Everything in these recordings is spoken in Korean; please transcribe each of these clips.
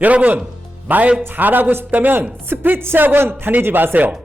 여러분, 말 잘하고 싶다면 스피치 학원 다니지 마세요.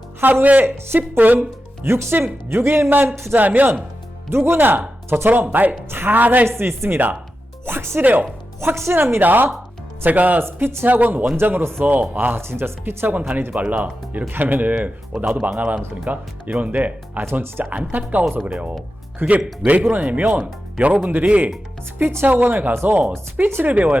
하루에 10분 66일만 투자하면 누구나 저처럼 말 잘할 수 있습니다. 확실해요. 확신합니다. 제가 스피치 학원 원장으로서 아 진짜 스피치 학원 다니지 말라 이렇게 하면은 어, 나도 망하라는 소니까 이러는데 아 전 진짜 안타까워서 그래요. 그게 왜 그러냐면 여러분들이 스피치 학원을 가서 스피치를 배워야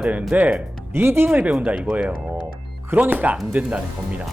되는데 리딩을 배운다 이거예요. 그러니까 안 된다는 겁니다.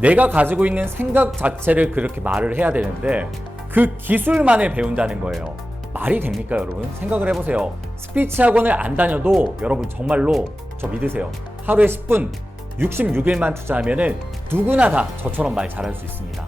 내가 가지고 있는 생각 자체를 그렇게 말을 해야 되는데 그 기술만을 배운다는 거예요. 말이 됩니까, 여러분? 생각을 해보세요. 스피치 학원을 안 다녀도 여러분 정말로 저 믿으세요. 하루에 10분, 66일만 투자하면은 누구나 다 저처럼 말 잘할 수 있습니다.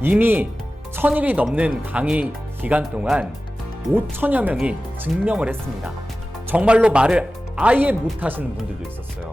이미 천일이 넘는 강의 기간 동안 5천여 명이 증명을 했습니다. 정말로 말을 아예 못 하시는 분들도 있었어요.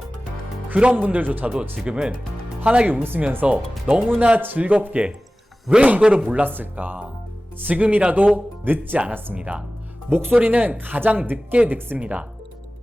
그런 분들조차도 지금은 환하게 웃으면서 너무나 즐겁게 왜 이거를 몰랐을까? 지금이라도 늦지 않았습니다. 목소리는 가장 늦게 늙습니다.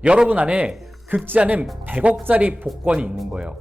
여러분 안에 긁지 않은 100억짜리 복권이 있는 거예요.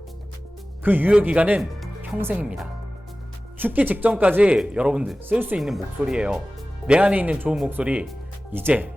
그 유효 기간은 평생입니다. 죽기 직전까지 여러분들 쓸 수 있는 목소리예요. 내 안에 있는 좋은 목소리 이제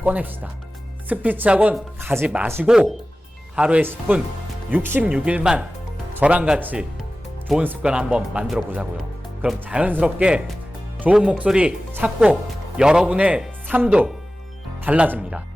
꺼냅시다. 스피치 학원 가지 마시고 하루에 10분 66일만 저랑 같이 좋은 습관 한번 만들어 보자고요. 그럼 자연스럽게 좋은 목소리 찾고 여러분의 삶도 달라집니다.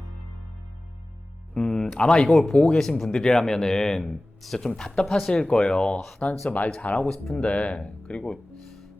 음, 아마 이걸 보고 계신 분들이라면은 진짜 좀 답답하실 거예요. 아, 난 진짜 말 잘하고 싶은데 그리고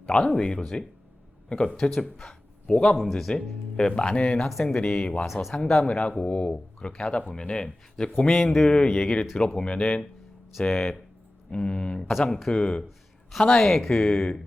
나는 왜 이러지? 그러니까 대체 뭐가 문제지? 예, 많은 학생들이 와서 상담을 하고 그렇게 하다 보면은 이제 고민들 얘기를 들어보면은 이제 음, 가장 그 하나의 그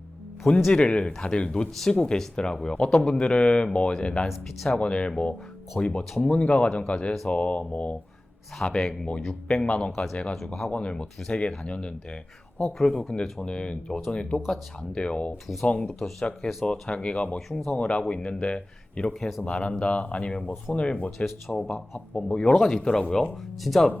본질을 다들 놓치고 계시더라고요. 어떤 분들은 뭐 이제 난 스피치 학원을 뭐 거의 뭐 전문가 과정까지 해서 뭐 400, 뭐 600만 원까지 해가지고 학원을 뭐 두세 개 다녔는데, 어, 그래도 근데 저는 여전히 똑같이 안 돼요. 두성부터 시작해서 자기가 뭐 흉성을 하고 있는데, 이렇게 해서 말한다. 아니면 뭐 손을 뭐 제스처 화법 뭐 여러 가지 있더라고요. 진짜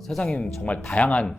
세상에는 정말 다양한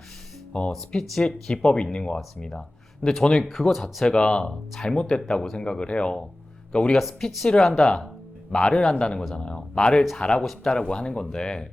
어, 스피치 기법이 있는 것 같습니다. 근데 저는 그거 자체가 잘못됐다고 생각을 해요. 그러니까 우리가 스피치를 한다, 말을 한다는 거잖아요. 말을 잘하고 싶다라고 하는 건데,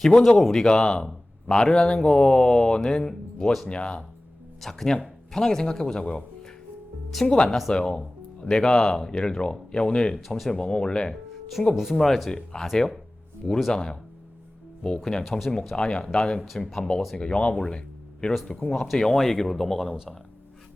기본적으로 우리가 말을 하는 거는 무엇이냐? 자, 그냥 편하게 생각해 보자고요. 친구 만났어요. 내가 예를 들어, 야, 오늘 점심에 뭐 먹을래? 친구가 무슨 말 할지 아세요? 모르잖아요. 뭐, 그냥 점심 먹자. 아니야, 나는 지금 밥 먹었으니까 영화 볼래. 이럴 수도 있고, 갑자기 영화 얘기로 넘어가는 거잖아요.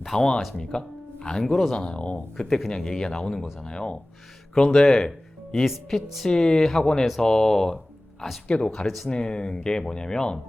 당황하십니까? 안 그러잖아요. 그때 그냥 얘기가 나오는 거잖아요. 그런데 이 스피치 학원에서 아쉽게도 가르치는 게 뭐냐면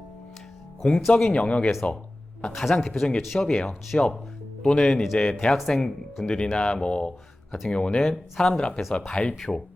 공적인 영역에서 가장 대표적인 게 취업이에요. 취업 또는 이제 대학생 분들이나 뭐 같은 경우는 사람들 앞에서 발표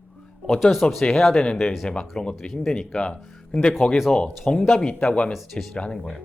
어쩔 수 없이 해야 되는데 이제 막 그런 것들이 힘드니까 근데 거기서 정답이 있다고 하면서 제시를 하는 거예요.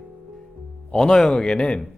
언어 영역에는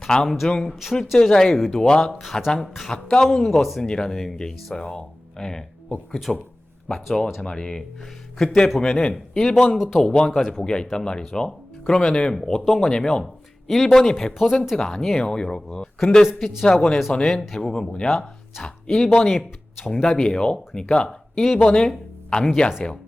다음 중 출제자의 의도와 가장 가까운 것은이라는 게 있어요. 예. 어, 그쵸. 맞죠. 제 말이. 그때 보면은 1번부터 5번까지 보기가 있단 말이죠. 그러면은 어떤 거냐면 1번이 100%가 아니에요, 여러분. 근데 스피치 학원에서는 대부분 뭐냐? 자, 1번이 정답이에요. 그러니까 1번을 암기하세요.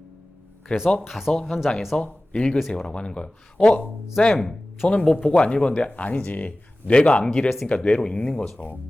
그래서 가서 현장에서 읽으세요라고 하는 거예요. 어, 쌤, 저는 뭐 보고 안 읽었는데 아니지. 뇌가 암기를 했으니까 뇌로 읽는 거죠.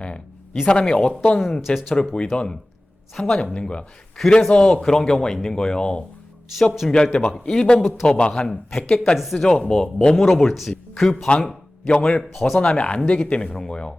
예. 이 사람이 어떤 제스처를 보이던 상관이 없는 거야. 그래서 그런 경우가 있는 거예요. 취업 준비할 때 막 1번부터 막 한 100개까지 쓰죠. 뭐, 뭐 물어 볼지. 그 반경을 벗어나면 안 되기 때문에 그런 거예요.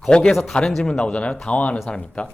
거기에서 다른 질문 나오잖아요. 당황하는 사람이 있다.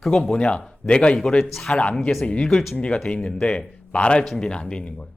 그건 뭐냐? 내가 이거를 잘 암기해서 읽을 준비가 돼 있는데 말할 준비는 안 돼 있는 거예요.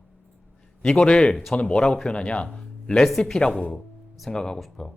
이거를 저는 뭐라고 표현하냐? 레시피라고 생각하고 싶어요.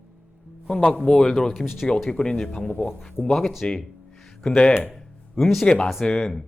그럼 막 뭐 예를 들어 김치찌개 어떻게 끓이는지 방법 공부하겠지. 근데 음식의 맛은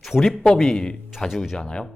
조리법이 좌지우지하나요?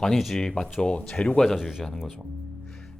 아니지, 맞죠. 재료가 좌지우지하는 거죠.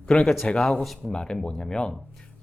그러니까 제가 하고 싶은 말은 뭐냐면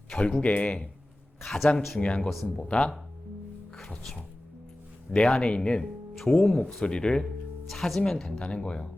결국에 가장 중요한 것은 뭐다? 그렇죠. 내 안에 있는 좋은 목소리를 찾으면 된다는 거예요.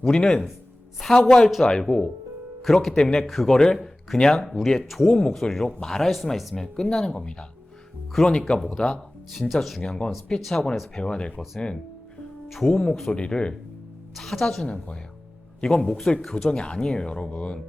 우리는 사고할 줄 알고 그렇기 때문에 그거를 그냥 우리의 좋은 목소리로 말할 수만 있으면 끝나는 겁니다. 그러니까 뭐다? 진짜 중요한 건 스피치 학원에서 배워야 될 것은 좋은 목소리를 찾아주는 거예요. 이건 목소리 교정이 아니에요, 여러분.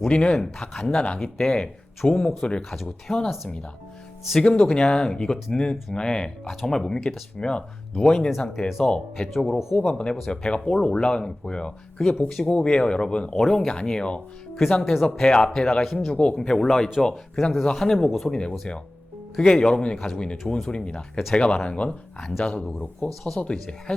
우리는 다 갓난 아기 때 좋은 목소리를 가지고 태어났습니다. 지금도 그냥 이거 듣는 중간에 아, 정말 못 믿겠다 싶으면 누워있는 상태에서 배 쪽으로 호흡 한번 해보세요. 배가 볼로 올라가는 게 보여요. 그게 복식 호흡이에요, 여러분. 어려운 게 아니에요. 그 상태에서 배 앞에다가 힘주고 그럼 배 올라와 있죠? 그 상태에서 하늘 보고 소리 내보세요. 그게 여러분이 가지고 있는 좋은 소리입니다. 그러니까 제가 말하는 건 앉아서도 그렇고 서서도 이제 할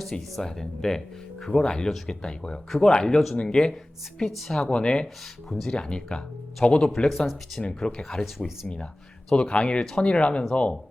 수 있어야 되는데 그걸 알려주겠다 이거예요. 그걸 알려주는 게 스피치 학원의 본질이 아닐까. 적어도 블랙스완 스피치는 그렇게 가르치고 있습니다. 저도 강의를 천일을 하면서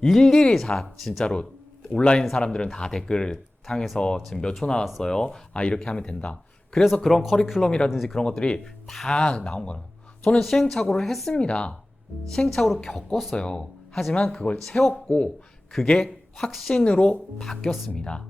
일일이 자 진짜로 온라인 사람들은 다 댓글 상에서 지금 몇 초 나왔어요. 아 이렇게 하면 된다. 그래서 그런 커리큘럼이라든지 그런 것들이 다 나온 거예요. 저는 시행착오를 했습니다. 시행착오를 겪었어요. 하지만 그걸 채웠고 그게 확신으로 바뀌었습니다.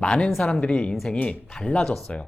많은 사람들이 인생이 달라졌어요.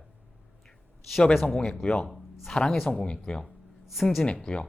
취업에 성공했고요. 사랑에 성공했고요. 승진했고요.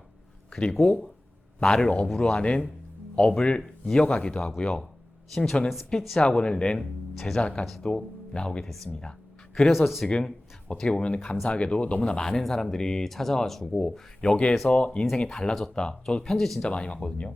그리고 말을 업으로 하는 업을 이어가기도 하고요. 심지어는 스피치 학원을 낸 제자까지도 나오게 됐습니다. 그래서 지금 어떻게 보면 감사하게도 너무나 많은 사람들이 찾아와 주고 여기에서 인생이 달라졌다. 저도 편지 진짜 많이 받거든요.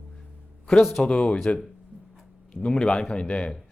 그래서 저도 이제 눈물이 많은 편인데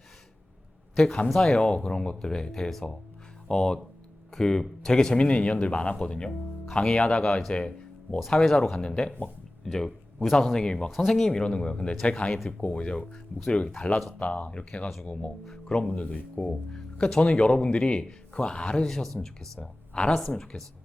되게 감사해요. 그런 것들에 대해서. 어, 그 되게 재밌는 인연들 많았거든요. 강의하다가 이제 뭐 사회자로 갔는데 막 이제 의사 선생님이 막 선생님 이러는 거예요. 근데 제 강의 듣고 이제 목소리가 달라졌다 이렇게 해가지고 뭐 그런 분들도 있고. 그러니까 저는 여러분들이 그거 알으셨으면 좋겠어요. 알았으면 좋겠어요.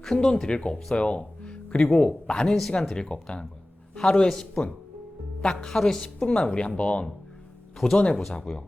큰 돈 드릴 거 없어요. 그리고 많은 시간 드릴 거 없다는 거예요. 하루에 10분. 딱 하루에 10분만 우리 한번 도전해 보자고요.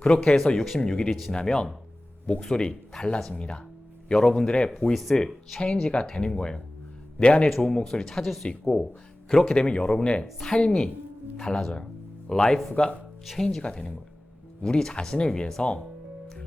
그렇게 해서 66일이 지나면 목소리 달라집니다. 여러분들의 보이스 체인지가 되는 거예요. 내 안에 좋은 목소리 찾을 수 있고 그렇게 되면 여러분의 삶이 달라져요. 라이프가 체인지가 되는 거예요. 우리 자신을 위해서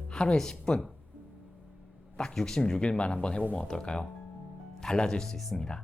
하루에 10분 딱 66일만 한번 해보면 어떨까요? 달라질 수 있습니다.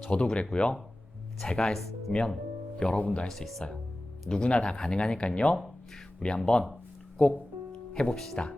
저도 그랬고요. 제가 했으면 여러분도 할 수 있어요. 누구나 다 가능하니까요. 우리 한번 꼭 해봅시다.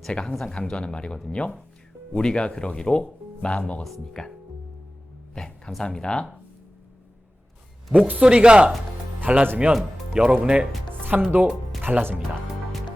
제가 항상 강조하는 말이거든요. 우리가 그러기로 마음 먹었으니까. 네, 감사합니다. 목소리가 달라지면 여러분의 삶도 달라집니다.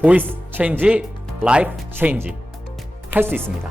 보이스 체인지, 라이프 체인지 할 수 있습니다.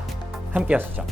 함께 하시죠.